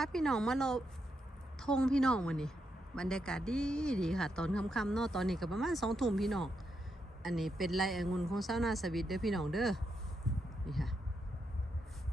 าพี่น้องมาเราทงพี่น้องวันนี้บรรยากาศดีดีค่ะ ตอนค่ำๆเนาะตอนนี้ก็ประมาณสองทุ่มพี่น้อง อันนี้เป็นไรองุ่นของเศร้านาสวิตเด้อพี่น้องเด้อนี่ค่ะ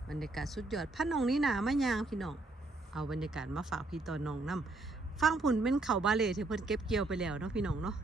บรรยากาศสุดยอดพันน้องนี้หนามายางพี่น้อง เอาบรรยากาศมาฝากพี่ตอนน้องน้ำฟังผุนเป็นเขาบาเล่ที่เพิ่นเก็บเกี่ยวไปแล้วเนาะพี่น้องเนาะ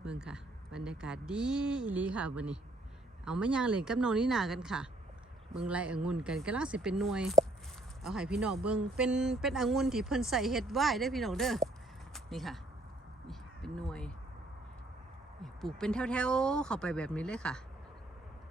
เบิ่งค่ะ บรรยากาศดีอีลีค่ะวันนี้ เอามายางเล่นกับน้องนี้นากันค่ะเบิ่งไรองุ่นกันกำลังสิเป็นหน่วย เอาให้พี่น้องเบิ่งเป็นเป็นองุ่นที่เพิ่นใส่เห็ดไว้ได้พี่น้องเด้อนี่ค่ะนี่เป็นหน่วยปลูกเป็นแถวๆเข้าไปแบบนี้เลยค่ะ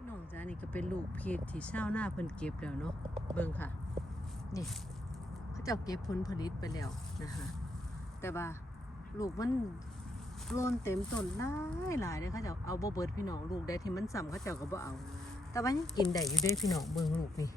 น้องจ้านี่ก็เป็นลูกพีชที่เช่าหน้าเพิ่นเก็บแล้วเนาะเบิ่งค่ะ นี่เขาเจ้าเก็บผลผลิตไปแล้วนะคะแต่ว่าลูกมันโลนเต็มต้นหลายหลายเลยเขาจ้าเอาบ่เบิดพี่น้องลูกได้ที่มันซ้ำเขาจ้าก็บ่เอา แต่ว่ายังกินได้อยู่ด้อพี่น้องเบิ่งลูกนี่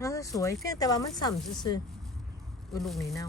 มันก็สวยเพียงแต่ว่ามันซ้ำซื่อๆอุ้ยลูกนี่เน่า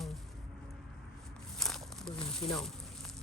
เบิ่งพี่น้อง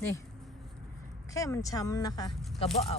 นี่ แค่มันช้ำนะคะก็บ่เอา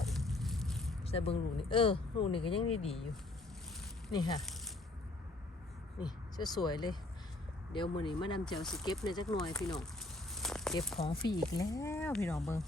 แต่เบิ่งลูกนี่เออลูกนี่ก็ยังดีๆอยู่ นี่ค่ะ นี่สวยๆเลย เดี๋ยวมื้อนี้มาดามเจียวสิเก็บในอยจักหน่อยพี่น้องเก็บของฟรีอีกแล้วพี่น้องเบิ่ง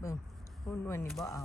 เบิ่งพุ่นวันนี้บ่เอา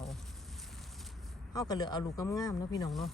เฮาก็เหลือเอาลูกงามๆเนาะพี่น้องเนาะ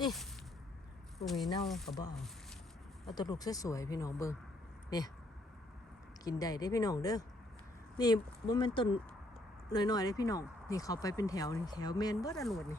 นี่ ลูกนี้เน่าก็บ่เอาเอาตัวลูกสวยๆพี่น้องเบิ่งเนี่ยกินได้ได้พี่น้องเด้อนี่บ่แม่นต้นหน้อยๆได้พี่น้องนี่เขาไปเป็นแถวนี่แถวแม่นเบิดอรวดนี่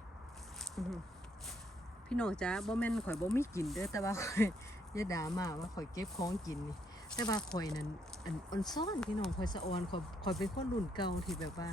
พี่น้องจ้าบ่แม่นข่อยบ่มีกินเด้อแต่ว่าข่อยอย่าด่ามาว่าข่อยเก็บของกินนี่แต่ว่าข่อยนั้นอันอ่อนซ่อนพี่น้องข่อยสะออนข่อยข่อยเป็นคนรุ่นเก่าที่แบบว่า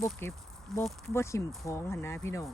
บ่เก็บบ่บ่ถิ่มของหันนะพี่น้อง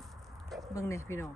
เบิ่งเด้พี่น้อง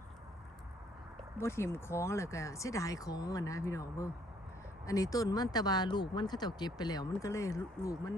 บ่ถิ่มของแล้วก็เสียดายของหั่นนะพี่น้องเบิ่งอันนี้ต้นมันแต่ว่าลูกมันเขาเจ้าเก็บไปแล้ว มันก็เลยลูกมัน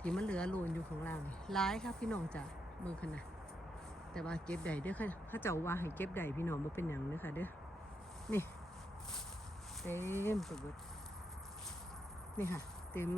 ที่มันเหลือโลนอยู่ข้างล่างนี่ร้ายครับพี่น้องจ้ะเบิ่งขนาดแต่ว่าเก็บได้เด้อค่ะเขาเจ้าว่าให้เก็บได้พี่น้องบ่เป็นหยังเด้อค่ะเด้อนี่เต็มตัวเบิดนี่ค่ะ เต็ม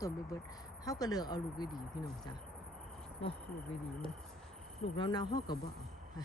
ต้นไปเบิดเขาก็เลือกเอาลูกดีๆพี่น้องจ้ะเนาะลูกดีๆมันลูกเน่าๆเขาก็บ่เอาค่ะ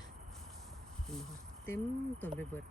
นี่ค่ะ เต็มต้นไปเบิด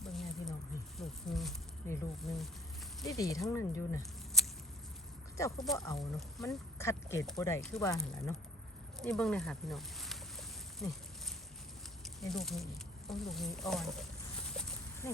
เบิ่งไงพี่น้องนี่ลูกหนึงนี่ลูกหนึงดีดีทั้งนั้นอยู่นะเขาเจ้าคือบ่เอาเนาะมันคัดเกรดบ่ได้คือว่าหั่นล่ะเนาะนี่เบิ่งเลยค่ะพี่น้องนี่นี่ลูกนี้โอ้ลูกนี้อ่อนนี่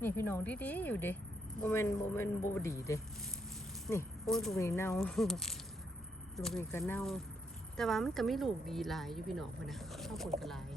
นี่พี่น้องดีๆอยู่เด้บ่แม่นบ่แม่นบ่ดีเด้นี่โอ้ลูกนี้เน่าลูกนี้ก็เน่าแต่ว่ามันก็ไมีลูกดีหลายอยู่พี่น้องคนน่ะเอาผลก็หลาย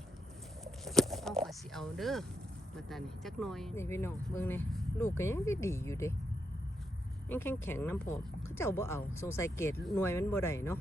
สิเอาเด้อมาตานี่จักหน่อยนี่พี่น้องเบิ่งนี่ลูกก็ยังดีดีๆอยู่เด้ยังแข็งแข็งๆน้ำผมเขาเจ้าบ่เอาสงสัยเกรดหน่วยมันบ่ได้เนาะ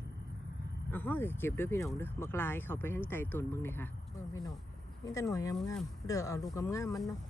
เอาห้อเก็บเด้วยพี่น้องเด้อบักลายเข้าไปทั้งใต้ต้นเบิ่งนี่ค่ะเบิ่งพี่น้องนี่แต่หน่วยงามๆเลือกเอาลูกงามๆมันเนาะ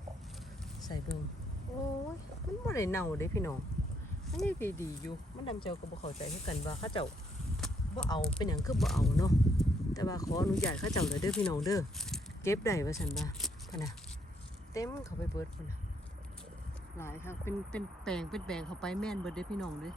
ใส่เบิ่งโอ้ยมันบ่ได้เน่าเด้พี่น้องอันนี้ดีดีๆอยู่มันดำเจ้าก็บ่เข้าใจคือกันว่าเขาเจ้าบ่เอาเป็นหยังคือบ่เอาเนาะแต่ว่าขออนุญาตเขาเจ้าเลยเด้อพี่น้องเด้อเก็บได้ว่าฉันว่าพนะเต็มเขาไปเบิดพนะหลายครับเป็นเป็นแปลงเป็นแปลงเขาไปแม่นเบิดเด้อพี่น้องเด้อ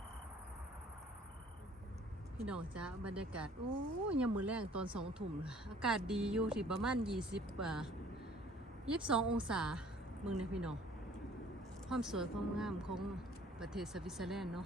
พี่น้องจ้าบรรยากาศโอ้ยยามมือแรงตอนสองทุ่มอากาศดีอยู่ที่ประมาณยี่สิบอ่ายี่สิบสององศาเมืองเนี่ยพี่น้องความสวยความงามของประเทศสวิตเซอร์แลนด์เนาะ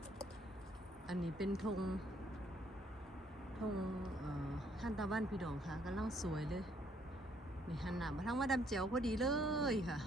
อันนี้เป็นธงธงท่านตะวันพี่น้องค่ะกำลังสวยเลย นี่หันหน้ามาทางมาดำเจียวพอดีเลยค่ะ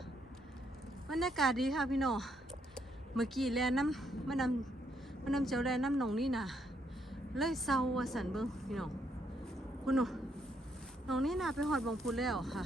บรรยากาศดีค่ะพี่น้องเมื่อกี้แลน้ำมาดำมาดำเจียวแลน้ำหนองนี่นะเลยเศร้าวสันเบิ้งพี่น้องคุณหนูหนองนี่นะไปหอดบองพูดแล้วค่ะ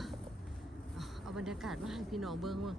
เอาบรรยากาศมาให้พี่น้องเบิ้งเบิ้ง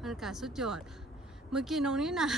บรรยากาศสุดยอด เมื่อกี้น้องนี่นะ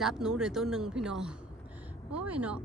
จับหนูเลยตัวหนึ่งพี่น้อง โอ้ยเนาะ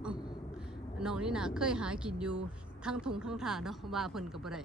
น้องนี่นะเคยหากินอยู่ทั้งทงทั้งทาเนาะว่าเพิ่นกับอะไร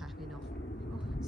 ค่ะพี่น้อง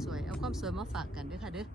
สวยเอาความสวยมาฝากกันด้วยค่ะเด้อ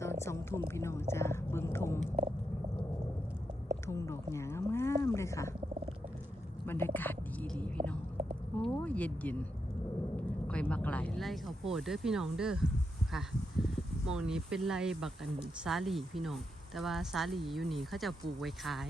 ตอนสองทุ่มพี่น้องจ้าเบิ้งทงทงดอกหยางงามๆเลยค่ะ บรรยากาศดีดีพี่น้อง โอ้เย็นเย็นๆก้อยบักไหลไล่ข้าวโพดเด้อพี่น้องเด้อค่ะ มองนี้เป็นไรบักอันสาลีพี่น้อง แต่ว่าสาลีอยู่นี่เขาจะปลูกไว้ขาย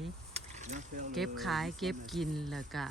เก็บขายเก็บกินแล้วก็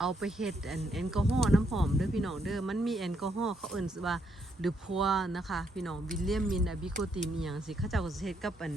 เอาไปเฮ็ดแอนแอลกอฮอล์น้ำหอมเด้อพี่น้องเด้อมันมีแอลกอฮอล์เขาเอิ้นว่าหรือพัวนะคะ พี่น้องวิลเลียมมินอะบิโกตีนอีหยังสิเขาเจ้าก็สิเฮ็ดกับอัน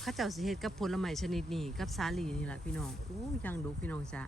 เขาเจ้าสิเฮ็ดกับผลไม้ชนิดนี้กับสาลีนี่แหละพี่น้องอู้ยังดูพี่น้องจ้ะ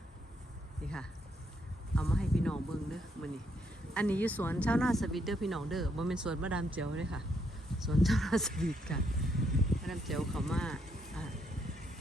นี่ค่ะ เอามาให้พี่น้องเบิ่งเด้อมื้อนี้อันนี้อยู่สวนชาวนาสวิตเด้อพี่น้องเด้อบ่แม่นสวนมาดามเจียวเด้อค่ะสวนชาวนาสวิตค่ะมาดามเจียวเขามา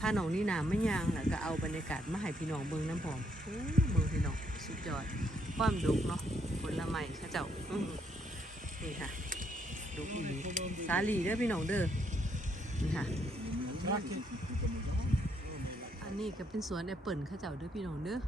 อ่าพาน้องนี่นาไม่ยางแล้วก็เอาบรรยากาศมาให้พี่น้องเบิ่งน้ำพองโอ้เบิ่งพี่น้องสุดยอด ความดุกเนาะผลไม้เขาเจ้าอือนี่ค่ะดุกอีหลีสาลีเด้อพี่น้องเด้อนี่ค่ะอันนี้ก็เป็นสวนแอปเปิลเขาเจ้าเด้อพี่น้องเด้อ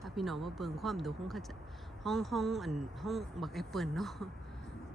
ถ้าพี่น้องมาเบิ่งความดุกของเขาเจะห้องห้องอันห้องบักแอปเปิลเนาะ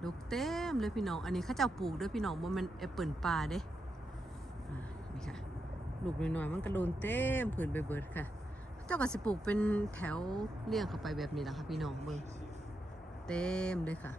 ดุกเต็มเลยพี่น้องอันนี้เขาเจ้าปลูกเด้อพี่น้องบ่แม่นแอปเปิลป่าเด้อ ลูกน้อยๆมันก็โดนเต็มผืนไปเบิดค่ะ เจ้าก็สิปลูกเป็นแถวเรียงเข้าไปแบบนี้แหละค่ะพี่น้องเบิ่งเต็มเลยค่ะ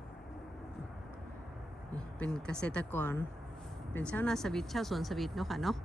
เป็นเกษตรกร เป็นชาวนาสวิตชาวสวนสวิตเนาะค่ะเนาะ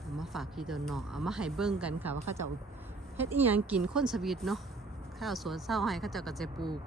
เอามาฝากพี่ตัวน้องเอามาให้เบิ่งกันค่ะ ว่าเขาจะเฮ็ดอีหยังกินคนสวีทเนาะข้าวสวนเศร้าให้เขาจะก็จะปลูก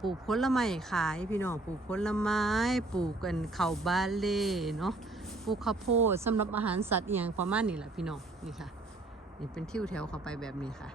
ปลูกผลไม้ขายพี่น้องปลูกผลไม้ปลูกกันเข้าบาเล่เนาะ ปลูกข้าวโพดสำหรับอาหารสัตว์อีหยังประมาณนี้แหละพี่น้องนี่ค่ะ นี่เป็นทิวแถวเข้าไปแบบนี้ค่ะ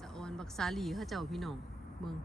สะออนบักซาลีเขาเจ้าพี่น้องเบิ่ง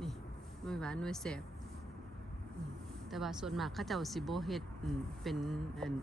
นี่หน่วยหวานหน่วยแสบอืมแต่ว่าส่วนมากเขาเจ้าสิบ่เฮ็ดอืมเป็นอัน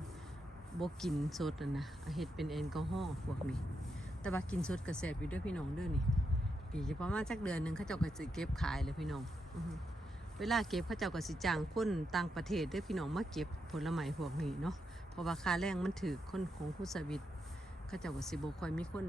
บ่กินสดอะนะเฮ็ดเป็นแอลกอฮอล์พวกนี้ แต่ว่ากินสดก็แซ่บอยู่เด้วยพี่น้องเด้อนี่อีกประมาณจักเดือนหนึงเขาเจ้าก็สิเก็บขายเลยพี่น้องอือฮึ เวลาเก็บเขาเจ้าก็สิจ้างคนต่างประเทศเด้พี่น้องมาเก็บผลไม้พวกนี้เนาะเพราะว่าค่าแรงมันถือคนของคุณสวิตเขาเจ้าก็สิบคอยมีคน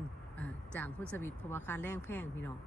จ้างคุณสวิตเพราะว่าค่าแรงแพงพี่น้อง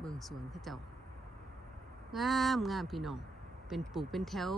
เบิ่งสวนเขาเจ้างามงามพี่น้องเป็นปลูกเป็นแถว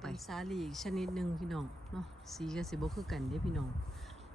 ไปสาลีอีกชนิดหนึ่งพี่น้องเนาะสีกับสีบคือกันเด้พี่น้อง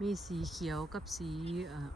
มีสีเขียวกับสี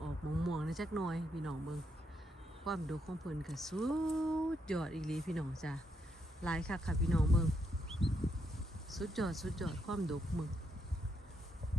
ออกม่วงๆนะจักหน่อยพี่น้องเบิ่งความดกของเพลินก็สุดยอดอีหลีพี่น้องจ้ะ หลายคักค่ะพี่น้องเบิงสุดยอดสุดยอดความดกมึง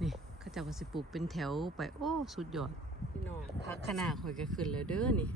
นี่เขาเจ้าก็สิปลูกเป็นแถวไป โอ้สุดยอดพี่น้องพักขนาดข่อยก็ขึ้นแล้วเด้อนี่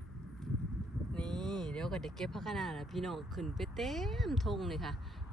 นี่เดี๋ยวก็เด็กเก็บพักขนาดแล้วพี่น้องขึ้นไปเต็มทงเลยค่ะ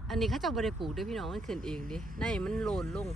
อันนี้เขาเจะบ่ได้ปลูกด้วยพี่น้องมันขึ้นเองดิในมันโลนลง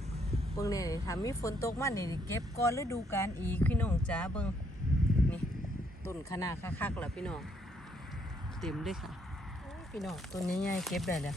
เบิ่งเนี่ยถ้ามีฝนตกมาเนี่ยเก็บก่อนฤดูกาลอีกพี่น้องจ้าเบิ่งนี่ต้นขนาดคักๆแล้วพี่น้องเต็มเลยค่ะ พี่น้องต้นใหญ่ๆเก็บได้แล้ว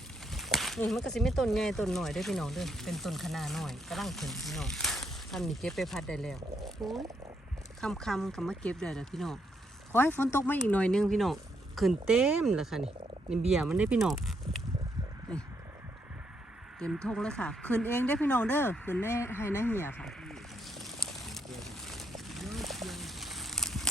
นี่มันก็สิมีต้นใหญ่ต้นหน่อยด้วยพี่น้องเด้อเป็นต้นขนาดหน้อยกำลังขึ้นพี่น้องทำนี่เก็บไปพัดได้แล้วโอ้ยคำคำๆคำมาเก็บได้แล้วพี่น้องขอให้ฝนตกมาอีกหน่อยนึงพี่น้องขึ้นเต็มเลยค่ะนี่นี่เบียร์มันได้พี่น้องเต็มทงเลยค่ะขึ้นเองได้พี่น้องเด้อขึ้นได้ให้นาเหี่ยค่ะ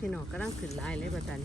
พี่น้องกำลังขึ้นลายเลยประจัน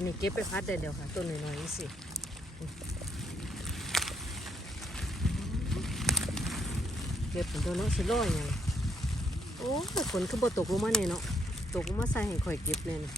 อันนี้เก็บไปพัดได้เดียวค่ะต้นน้อยๆนี่สิเก็บตัวเนาะสิร้อยยังโอ้ฝนคือบ่ตกลงมาเนี่ยเนาะตกลงมาใส่ให้ข่อยเก็บเลยนะ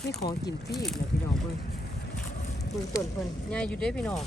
ไมีขอกินที่อีกแล้วพี่น้องเบิ่งเบิ่งต้นเพิ่นใหญ่อยู่เด้พี่น้อง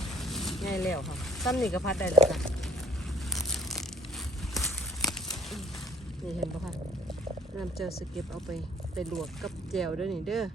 ใหญ่แล้วค่ะซ้ำนี่ก็พัดได้แล้วค่ะนี่เห็นปะคะน้ำเจลสเก็บเอาไป ไปลวกกับแจวด้วยนี่เด้อ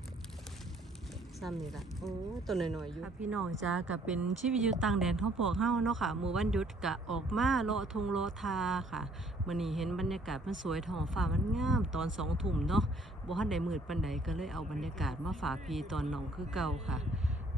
ซ้ำนี่ละโอ้ตัวน้อยๆอยู่ค่ะพี่น้องจ้าก็เป็นชีวิตอยู่ต่างแดนท้องพวกเฮาเนาะค่ะมื้อวันหยุดก็ออกมาเลาะทงเลาะทาค่ะมื่อนี้เห็นบรรยากาศมันสวยท้องฟ้ามันงามตอนสองทุ่มเนาะบ่ทันได้มืดปันใดก็เลยเอาบรรยากาศมาฝากพี่ตอนน้องคือเก่าค่ะ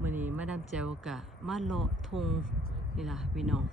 มื่อนี้มาดามแจวกะมาเลาะทงนี่ล่ะพี่น้อง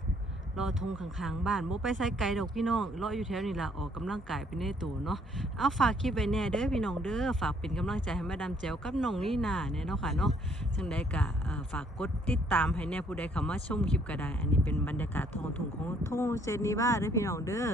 เลาะทงข้างๆบ้านบ่ไปไสไกลดอกพี่น้องเลาะอยู่แถวนี่ละออกกำลังกายไปในตัวเนาะเอาฝากคลิปไว้แน่เด้อพี่น้องเด้อฝากเป็นกำลังใจให้แมาดาแจวกับน้องนี่นาเนี่ยเนาะค่ะเนาะจังใดกะฝากกดติดตามให้แน่ผู้ใดเข้ามาชมคลิปก็ได้ อันนี้เป็นบรรยากาศทองทุ่งของทุ่งเซนีบ้าเด้อพี่น้องเด้อ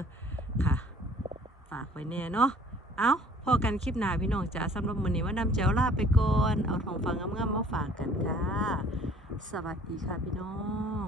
ค่ะ ฝากไว้แน่เนาะเอาพอกันคลิปหน้าพี่น้องจ๋าสำหรับมื้อนี้ว่าดำแจ๋วลาไปก่อน เอาทองฟังงามๆมาฝากกันค่ะ สวัสดีค่ะพี่น้อง